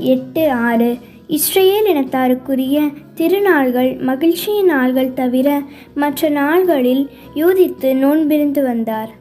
எட்டு ஆறு. இஸ்ரேல் இனத்தாருக்குரிய திருநாள்கள் மகிழ்ச்சியின் நாள்கள் தவிர மற்ற நாள்களில் யூதித்து நோன்பிருந்து வந்தார்.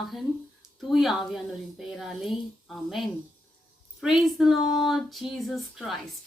மகன் தூய ஆவியானவரின் பெயராலே ஆமென். Praise the lord jesus christ.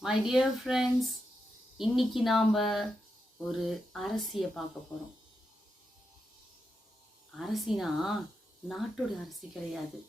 My dear friends இன்னைக்கு நாம ஒரு அரசியை பார்க்க போறோம். அரசினா நாட்டோட அரசி கிடையாது.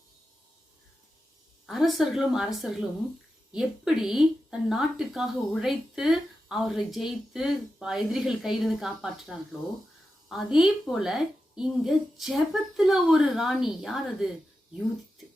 அரசர்களும் அரசர்களும் எப்படி தன் நாட்டுக்காக உழைத்து அவர்களை ஜெயித்து எதிரிகள் கையிலிருந்து காப்பாற்றினார்களோ அதே போல இங்க ஜெபத்துல ஒரு ராணி யார் அது? யூதித்து.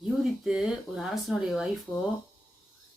யூதித்து ஒரு அரசனுடைய ஒய்ஃபோ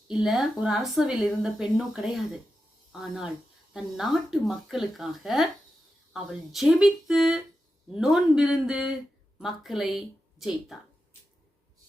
இல்ல ஒரு அரசவையில் இருந்த பெண்ணோ கிடையாது. ஆனால் தன் நாட்டு மக்களுக்காக அவள் ஜெபித்து நோன்பிருந்து மக்களை ஜெயித்தாள்.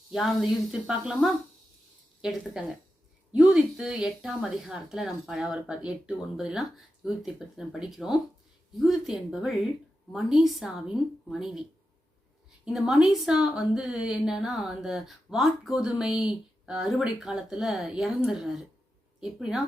யார் அந்த யூதித்து பார்க்கலாமா? எடுத்துக்கங்க. யூதித்து எட்டாம் அதிகாரத்தில் நம்ம ப- ப- எட்டு ஒன்பதுலாம் யூதித்தை பற்றி நம்ம படிக்கிறோம். யூதித்து என்பவள் மனிஷாவின் மனைவி. இந்த மனிஷா வந்து என்னன்னா அந்த வாட்கோதுமை அறுவடை காலத்தில் இறந்துடுறாரு. எப்படின்னா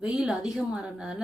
வெயில் அதிகமாகறதுனால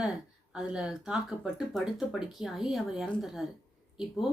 அதில் தாக்கப்பட்டு படுத்த படுக்கையாகி அவர் இறந்துடுறாரு. இப்போ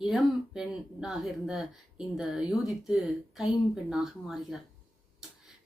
இளம் பெண்ணாக இருந்த இந்த யூதித்து கைம்பெண்ணாக மாறுகிறார்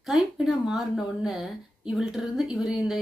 கைம்பெண்ணாக மாறின உடனே இவள்கிட்ட இருந்து இவர் இந்த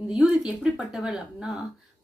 இந்த யூதித் எப்படிப்பட்டவள் அப்படின்னா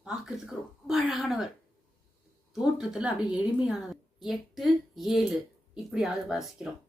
பார்க்கறதுக்கு ரொம்ப அழகானவர் தோற்றத்தில் அப்படியே எளிமையானவர் எட்டு ஏழு. இப்படியாவது வாசிக்கிறோம்.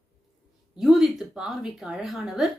யூதித்து பார்வைக்கு அழகானவர்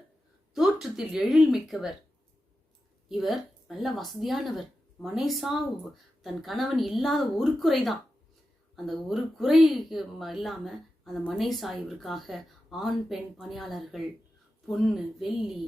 தோற்றத்தில் எழில்மிக்கவர் இவர் நல்ல வசதியானவர். மனைசா தன் கணவன் இல்லாத ஒரு குறைதான். அந்த ஒரு குறை இல்லாமல் அந்த மனைசா இவருக்காக ஆண் பெண் பணியாளர்கள் பொண்ணு வெள்ளி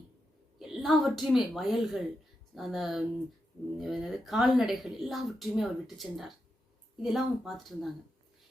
எல்லாவற்றையுமே வயல்கள் அந்த கால்நடைகள் எல்லாவற்றையுமே அவர் விட்டு சென்றார். இதெல்லாம் அவங்க பார்த்துட்டு இருந்தாங்க.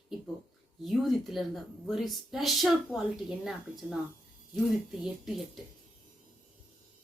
இப்போ யூதித்தில் இருந்த ஒரு ஸ்பெஷல் குவாலிட்டி என்ன அப்படின்னு சொன்னால் யூதித்து எட்டு எட்டு.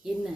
என்ன?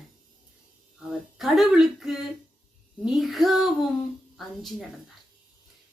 அவர் கடவுளுக்கு மிகவும் அஞ்சு நடந்தார்.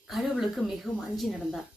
கடவுளுக்கு மிகவும் அஞ்சி நடந்தார்.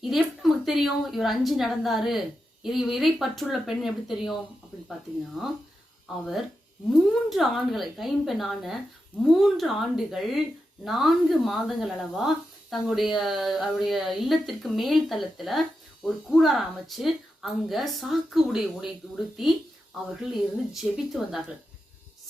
இது எப்படி நமக்கு தெரியும்? இவர் அஞ்சு நடந்தாரு. இதை இறை பற்றுள்ள பெண் எப்படி தெரியும்? அப்படின்னு பார்த்தீங்கன்னா அவர் மூன்று ஆண்டுகளை கைம்பெண்ணான மூன்று ஆண்டுகள் நான்கு மாதங்கள் அளவா தங்களுடைய அவருடைய இல்லத்திற்கு மேல் தளத்துல ஒரு கூடாரம் அமைச்சு அங்க சாக்கு உடை உடை உடுத்தி அவர்கள் இருந்து ஜெபித்து வந்தார்கள்.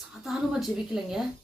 சாதாரணமா ஜெபிக்கலைங்க.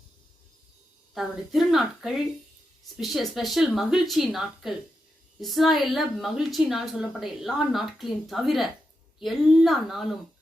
தன்னுடைய திருநாட்கள் ஸ்பெஷல் ஸ்பெஷல் மகிழ்ச்சி நாட்கள். இஸ்ராயல்ல மகிழ்ச்சி நாள் சொல்லப்பட்ட எல்லா நாட்களையும் தவிர எல்லா நாளும்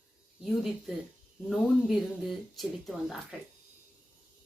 யூதித்து நோன்பிருந்து ஜெபித்து வந்தார்கள்.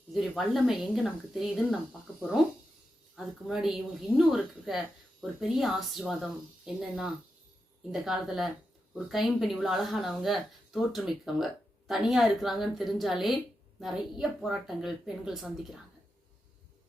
இதோடைய வல்லமை எங்கே நமக்கு தெரியுதுன்னு நம்ம பார்க்க போகிறோம் அதுக்கு முன்னாடி இவங்களுக்கு இன்னும் ஒரு க- ஒரு பெரிய ஆசீர்வாதம் என்னென்னா இந்த காலத்தில் ஒரு கைம்பெண் இவ்வளோ அழகானவங்க தோற்றமிக்கவங்க தனியாக இருக்கிறாங்கன்னு தெரிஞ்சாலே நிறைய போராட்டங்கள் பெண்கள் சந்திக்கிறாங்க.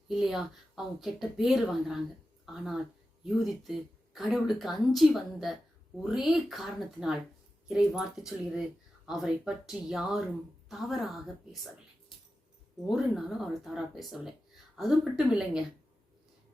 இல்லையா? அவங்க கெட்ட பேர் வாங்குறாங்க. ஆனால் யூதித்து கடவுளுக்கு அஞ்சி வந்த ஒரே காரணத்தினால் இறை வார்த்தை சொல்கிறது அவரை பற்றி யாரும் தவறாக பேசவில்லை. ஒரு நாளும் அவரை தவறாக பேசவில்லை. அது மட்டும் இல்லைங்க.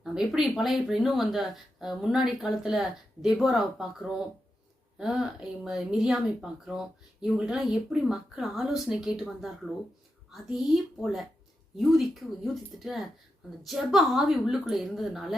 நம்ம எப்படி பழைய இப்போ இன்னும் அந்த முன்னாடி காலத்தில் தெபோராவை பார்க்குறோம் மிரியாமை பார்க்குறோம் இவங்கள்ட்டெல்லாம் எப்படி மக்கள் ஆலோசனை கேட்டு வந்தார்களோ அதே போல் யூதிக்கு யூதித்துட்டு அந்த ஜெப ஆவி உள்ளுக்குள்ளே இருந்ததுனால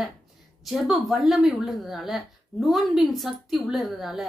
ஜெப வல்லமை உள்ள இருந்ததுனால நோன்பின் சக்தி உள்ள இருந்ததுனால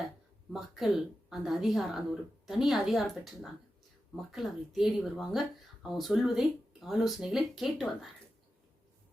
மக்கள் அந்த அதிகாரம் அந்த ஒரு தனி அதிகாரம் பெற்றிருந்தாங்க. மக்கள் அவரை தேடி வருவாங்க. அவங்க சொல்வதை ஆலோசனைகளை கேட்டு வந்தார்கள்.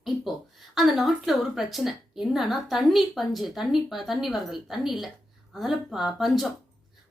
இப்போ அந்த நாட்டில் ஒரு பிரச்சனை. என்னன்னா தண்ணி பஞ்சு தண்ணி ப- தண்ணி வரதல். தண்ணி இல்லை. அதனால ப பஞ்சம்.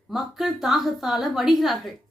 மக்கள் தாகத்தால வடிகிறார்கள்.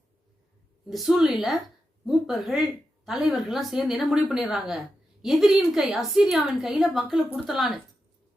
இந்த சூழ்நிலையில மூப்பர்கள் தலைவர்கள்லாம் சேர்ந்து என்ன முடிவு பண்ணிடுறாங்க? எதிரியின் கை அசிரியாவின் கையில மக்களை கொடுத்தலான்னு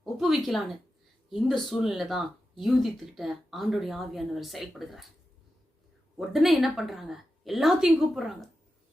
ஒப்புவிக்கலான்னு. இந்த சூழ்நிலை தான் யூதித்துக்கிட்ட ஆண்டோடைய ஆவியானவர் செயல்படுகிறார். உடனே என்ன பண்ணுறாங்க எல்லாத்தையும் கூப்பிடுறாங்க.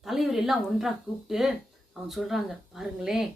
தலைவர் எல்லாம் ஒன்றாக கூப்பிட்டு அவங்க சொல்கிறாங்க பாருங்களேன்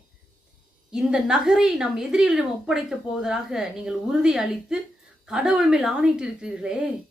இந்த நகரை நம் எதிரிகளிடம் ஒப்படைக்க போவதாக நீங்கள் உறுதி அளித்து கடவுள் மேல் ஆணையிட்டு இருக்கிறீர்களே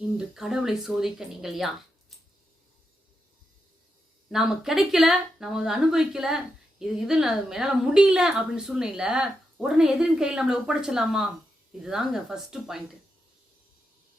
இன்று கடவுளை சோதிக்க நீங்கள் யார்? நாம் கிடைக்கல நாம் அதை அனுபவிக்கல இது இது என்னால முடியல அப்படின்னு சூழ்நிலையில் உடனே எதிரின் கையில் நம்மளை ஒப்படைச்சிடலாமா? இதுதாங்க ஃபஸ்ட்டு பாயிண்ட்டு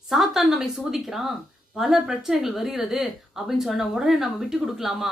சாத்தான் நம்மை சோதிக்கிறான். பல பிரச்சனைகள் வருகிறது அப்படின்னு சொன்ன உடனே நம்ம விட்டு கொடுக்கலாமா?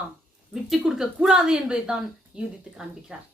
விட்டு கொடுக்க கூடாது என்பதை தான் யூதித்து காண்பிக்கிறார்.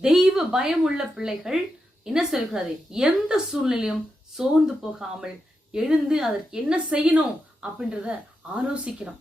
தெய்வ பயம் உள்ள பிள்ளைகள் என்ன சொல்கிறது? எந்த சூழ்நிலையும் சோர்ந்து போகாமல் எழுந்து அதற்கு என்ன செய்யணும் அப்படின்றத ஆலோசிக்கணும்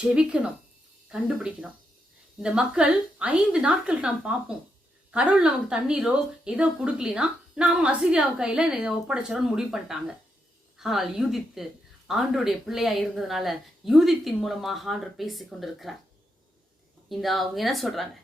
ஜெபிக்கணும் கண்டுபிடிக்கணும். இந்த மக்கள் ஐந்து நாட்கள் நாம் பார்ப்போம். கடவுள் நமக்கு தண்ணீரோ ஏதோ கொடுக்கலினா நாம் அசிரியாவு கையில இதை ஒப்படைச்சிடணும்னு முடிவு பண்ணிட்டாங்க. ஹால் யூதித்து ஆண்டோடைய பிள்ளையா இருந்ததுனால யூதித்தின் மூலமாக ஆண்டர் பேசிக் கொண்டிருக்கிறார். இந்த அவங்க என்ன சொல்றாங்க?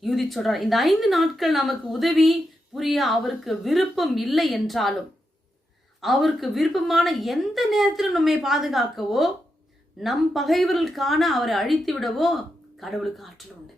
யூதித் சொல்றாங்க இந்த ஐந்து நாட்கள் நமக்கு உதவி புரிய அவருக்கு விருப்பம் இல்லை என்றாலும் அவருக்கு விருப்பமான எந்த நேரத்திலும் நம்மை பாதுகாக்கவோ நம் பகைவர்களுக்கான அவரை அழித்து விடவோ கடவுளுக்கு ஆற்றல் உண்டு.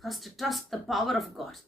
First trust the power of God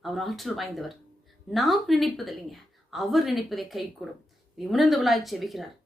அவர் ஆற்றல் வாய்ந்தவர். நாம் நினைப்பதில்லைங்க அவர் நினைப்பதை கைகூடும். இதை உணர்ந்தவளாய் செவிக்கிறார்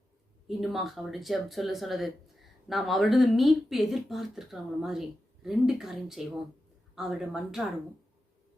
இன்னுமாக அவருடைய ஜெபம் சொல்ல சொன்னது நாம் அவரிடம் மீட்பு எதிர்பார்த்திருக்கிறவங்கள மாதிரி ரெண்டு காரியம் செய்வோம். அவரிடம் மன்றாடுவோம்.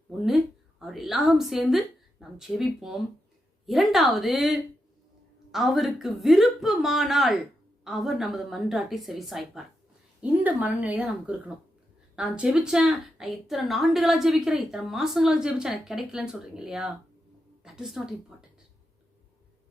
ஒன்று அவர் எல்லாம் சேர்ந்து நாம் செவிப்போம் இரண்டாவது அவருக்கு விருப்பமானால் அவர் நமது மன்றாட்டை செவி சாய்ப்பார் இந்த மனநிலை தான் நமக்கு இருக்கணும். நான் ஜெபிச்சேன் நான் இத்தனை ஆண்டுகளாக ஜெபிக்கிறேன் இத்தனை மாசங்களா ஜெபிச்சேன் எனக்கு கிடைக்கலன்னு சொல்கிறீங்க இல்லையா? தட் இஸ் நாட் இம்பார்ட்டன்ட்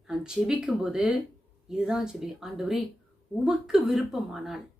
நான் ஜெபிக்கும்போது இதுதான் ஜெபி ஆண்டவரே உமக்கு விருப்பமானால்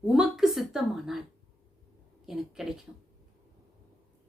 உமக்கு சித்தமானால் எனக்கு கிடைக்கணும்.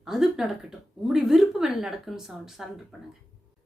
அது நடக்கட்டும். உங்களுடைய விருப்பம் என்ன நடக்கணும்னு சரண்டர் பண்ணுங்க.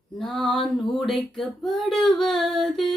நான் உடைக்கப்படுவது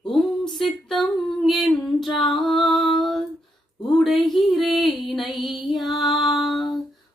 உம் சித்தம் என்றால் உடைகிறேன் ஐயா.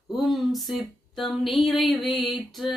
உம் சித்தம் நிறைவேற்ற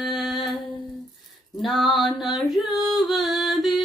நான் அழுவது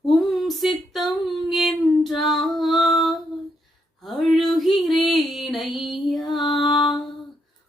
உம் சித்தம் என்றால் அழுகிறேன் ஐயா.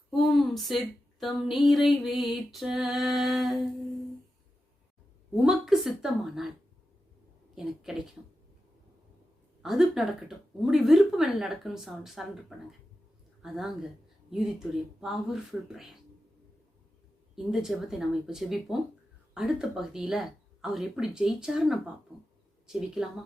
உம் சித்தம் நிறைவேற்ற. உமக்கு சித்தமானால் எனக்கு கிடைக்கணும். அது நடக்கட்டும். உங்களுடைய விருப்பம் என்ன நடக்கணும் சரண்டர் பண்ணுங்க. அதாங்க யூதித்துடைய பவர்ஃபுல் ப்ரேயர் இந்த ஜெபத்தை நம்ம இப்போ ஜெபிப்போம். அடுத்த பகுதியில் அவர் எப்படி ஜெயிச்சாருன்னு பார்ப்போம். ஜெபிக்கலாமா?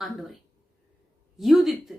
ஆண்டவரே யூதித்து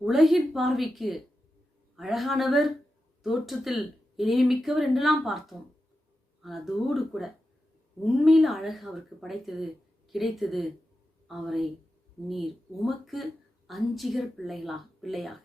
உலகின் பார்வைக்கு அழகானவர் தோற்றத்தில் இணையமிக்கவர் என்றெல்லாம் பார்த்தோம். ஆனால் அதோடு கூட உண்மையில் அழகு அவருக்கு படைத்தது கிடைத்தது அவரை நீர் உமக்கு அஞ்சிகர் பிள்ளைகளாக பிள்ளையாக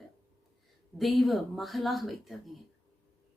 தெய்வ மகளாக வைத்தவங்க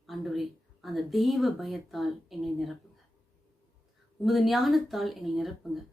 ஆண்டவரே அந்த தெய்வ பயத்தால் எங்களை நிரப்புங்க. உமது ஞானத்தால் எங்களை நிரப்புங்க.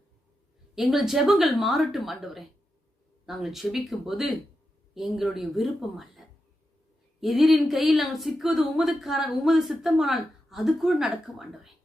எங்கள் ஜெபங்கள் மாறட்டும் ஆண்டவரே. நாங்கள் ஜெபிக்கும் போது எங்களுடைய விருப்பம் அல்ல. எதிரின் கையில் நாங்கள் சிக்குவது உமது கார உமது சித்தமானால் அது கூட நடக்க ஆண்டவரே.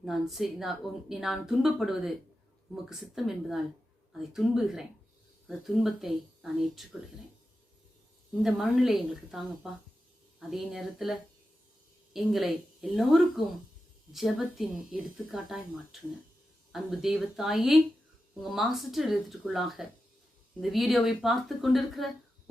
நான் நான் உம்- நான் துன்பப்படுவது உமக்கு சித்தம் என்பதால் அதை துன்புகிறேன். அந்த துன்பத்தை நான் ஏற்றுக்கொள்கிறேன். இந்த மனநிலை எங்களுக்கு தாங்கப்பா. அதே நேரத்தில் எங்களை எல்லோருக்கும் ஜெபத்தின் எடுத்துக்காட்டாய் மாற்றுங்க. அன்பு தெய்வத்தாயே உங்கள் மாசற்ற எழுத்துக்குள்ளாக இந்த வீடியோவை பார்த்து கொண்டிருக்கிற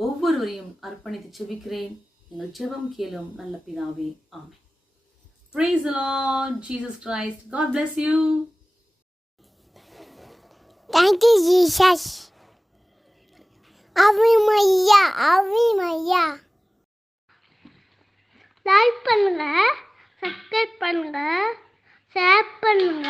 ஒவ்வொருவரையும் அர்ப்பணித்து செபிக்கிறேன். எங்கள் ஜெபம் கேளும் நல்ல பிதாவே amen praise Jesus Lord, Jesus Christ. God you you. Thank அவிமையா Jesus. Ave Maria, லைக் பண்ணுங்க சப்ஸ்கிரைப் பண்ணுங்க ஷேர் பண்ணுங்க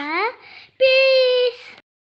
ப்ளீஸ்